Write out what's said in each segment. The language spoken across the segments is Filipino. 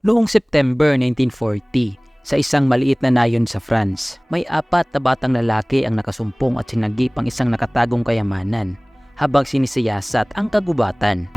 Noong September 1940, sa isang maliit na nayon sa France, may apat na batang lalaki ang nakasumpong at sinagip ang isang nakatagong kayamanan habang sinisiyasat ang kagubatan.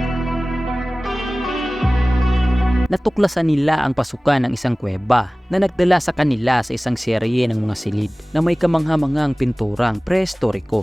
Natuklasan nila ang pasukan ng isang kuweba na nagdala sa kanila sa isang serye ng mga silid na may kamanghamangang pinturang prehistoriko.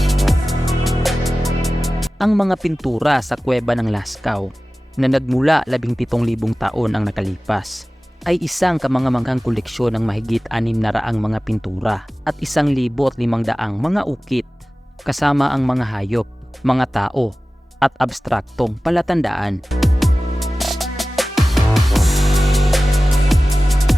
Ang mga pintura sa kuweba ng Lascaux na nagmula 17,000 taon ang nakalipas ay isang kamangamanghang koleksyon ng mahigit 600 mga pintura at 1,500 mga ukit kasama ang mga hayop, mga tao at abstraktong palatandaan.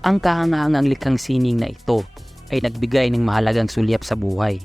Ang kahangahangang likhang sining na ito ay nagbigay ng mahalagang sulyap sa buhay,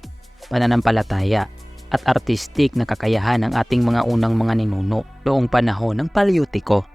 pananampalataya at artistik na kakayahan ng ating mga unang mga ninuno noong panahon ng Paleolitiko.